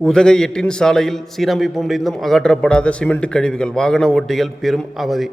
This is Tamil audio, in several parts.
உதகை எட்டின் சாலையில் சீரமைப்பு முடிந்தும் அகற்றப்படாத சிமெண்ட் கழிவுகள் வாகன ஓட்டிகள் பெரும் அவதி.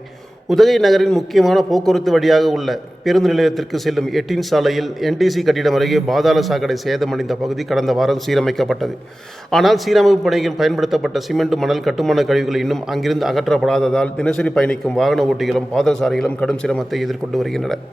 உதகை நகரின் முக்கியமான போக்குவரத்து வழியாக உள்ள பேருந்து நிலையத்திற்கு செல்லும் எட்டின் சாலையில் என்டிசி கட்டிடம் அருகே பாதாள சாக்கடை சேதமடைந்த பகுதி கடந்த வாரம் சீரமைக்கப்பட்டது. ஆனால் சீரமைப்பு பணியில் பயன்படுத்தப்பட்ட சிமெண்ட் மணல் கட்டுமான கழிவுகள் இன்னும் அங்கிருந்து அகற்றப்படாததால் தினசரி பயணிக்கும் வாகன ஓட்டிகளும் பாதசாரிகளும் கடும் சிரமத்தை எதிர்கொண்டு வருகின்றனர்.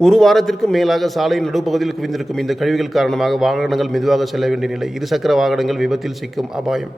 ஒரு வாரத்திற்கும் மேலாக சாலையின் நடுப்பகுதியில் குவிந்திருக்கும் இந்த கழிவுகள் காரணமாக வாகனங்கள் மெதுவாக செல்ல வேண்டிய நிலை. இருசக்கர வாகனங்கள் விபத்தில் சிக்கும் அபாயம்.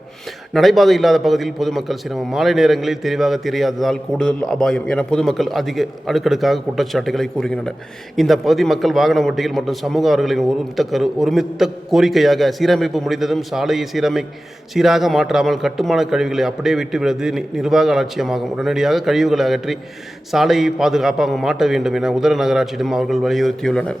நடைபாதை இல்லாத பகுதியில் பொதுமக்கள் சிரமம். மாலை நேரங்களில் தெளிவாக தெரியாததால் கூடுதல் அபாயம் என பொதுமக்கள் அதிக அடுக்கடுக்காக குற்றச்சாட்டுகளை கூறுகின்றனர். இந்த பகுதி மக்கள் வாகன ஓட்டிகள் மற்றும் சமூக அவர்களின் ஒருமித்த கரு ஒருமித்த கோரிக்கையாக சீரமைப்பு முடிந்ததும் சாலையை சீரமை சீராக மாற்றாமல் கட்டுமான கழிவுகளை அப்படியே விட்டுவிடுவது நி- நிர்வாக அலட்சியமாகும். உடனடியாக கழிவுகளை அகற்றி சாலையை பாதுகாப்பாக மாற்ற வேண்டும் என உதர நகராட்சியிடம் அவர்கள் வலியுறுத்தியுள்ளனர்.